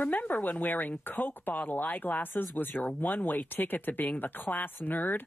Remember when wearing Coke bottle eyeglasses was your one way ticket to being the class nerd?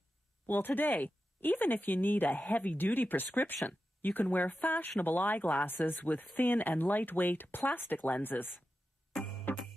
Well, today, even if you need a heavy duty prescription, you can wear fashionable eyeglasses with thin and lightweight plastic lenses.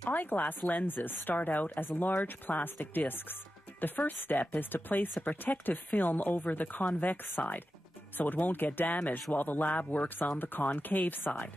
Eyeglass lenses start out as large plastic discs. The first step is to place a protective film over the convex side, so it won't get damaged while the lab works on the concave side.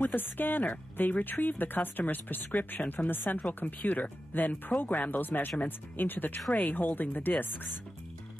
With a scanner, they retrieve the customer's prescription from the central computer, then program those measurements into the tray holding the discs.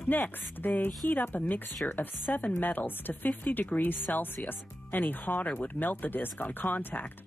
Next, they heat up a mixture of seven metals to 50 degrees Celsius. Any hotter would melt the disc on contact.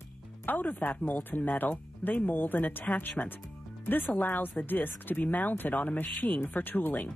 Out of that molten metal, they mold an attachment. This allows the disc to be mounted on a machine for tooling.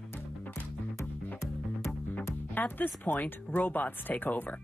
At this point, robots take over.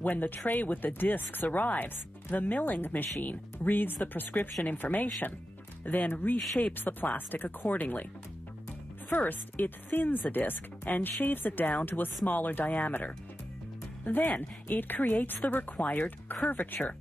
When the tray with the discs arrives, the milling machine reads the prescription information, then reshapes the plastic accordingly. First, it thins the disc and shaves it down to a smaller diameter. Then, it creates the required curvature.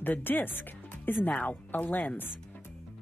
The disc is now a lens.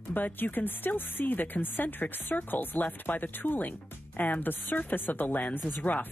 But you can still see the concentric circles left by the tooling, and the surface of the lens is rough.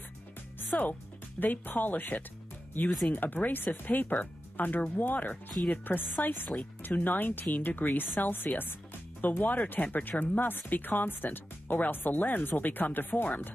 So, they polish it using abrasive paper under water heated precisely to 19 degrees Celsius. The water temperature must be constant, or else the lens will become deformed.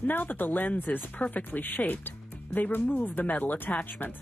Now that the lens is perfectly shaped, they remove the metal attachment.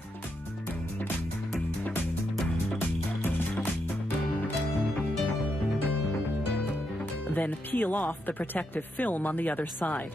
Then peel off the protective film on the other side.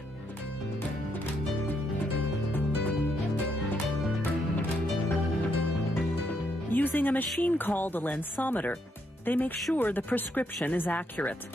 Using a machine called a lensometer, they make sure the prescription is accurate.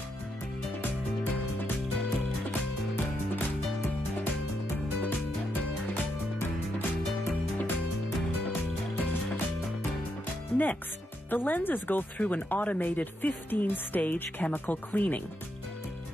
Next, the lenses go through an automated 15-stage chemical cleaning,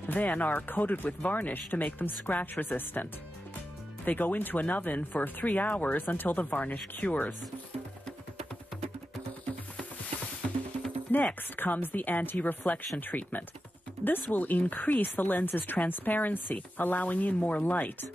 then are coated with varnish to make them scratch resistant. They go into an oven for three hours until the varnish cures. Next comes the anti-reflection treatment. This will increase the lens's transparency, allowing in more light.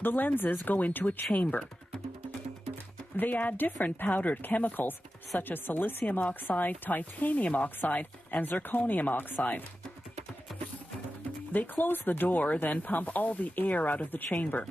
The lenses go into a chamber. They add different powdered chemicals such as silicium oxide, titanium oxide, and zirconium oxide. They close the door, then pump all the air out of the chamber.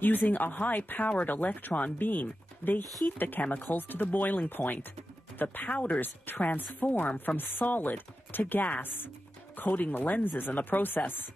Using a high-powered electron beam, they heat the chemicals to the boiling point the powders transform from solid to gas, coating the lenses in the process.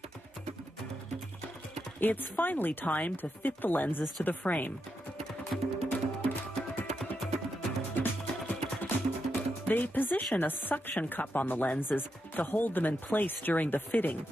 It's finally time to fit the lenses to the frame. They position a suction cup on the lenses to hold them in place during the fitting.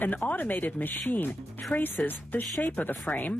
An automated machine traces the shape of the frame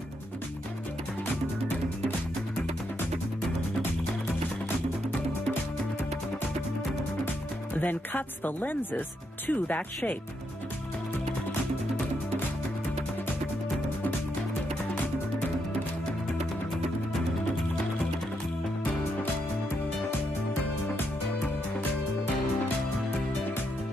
then cuts the lenses to that shape.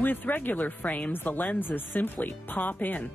With regular frames, the lenses simply pop in.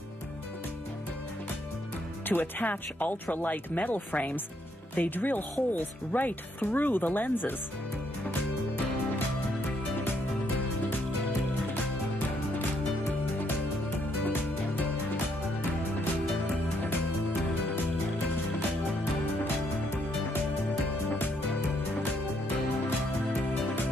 To attach ultralight metal frames, they drill holes right through the lenses.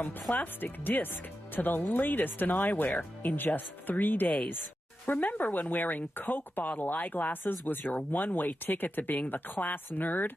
From plastic disc to the latest in eyewear in just three days. Remember when wearing Coke bottle eyeglasses was your one way ticket to being the class nerd?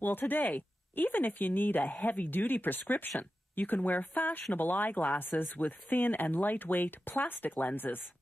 Well, today, even if you need a heavy duty prescription, you can wear fashionable eyeglasses with thin and lightweight plastic lenses.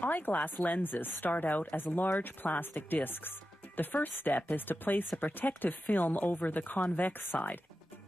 Eyeglass lenses start out as large plastic discs. The first step is to place a protective film over the convex side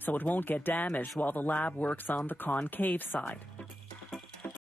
so it won't get damaged while the lab works on the concave side.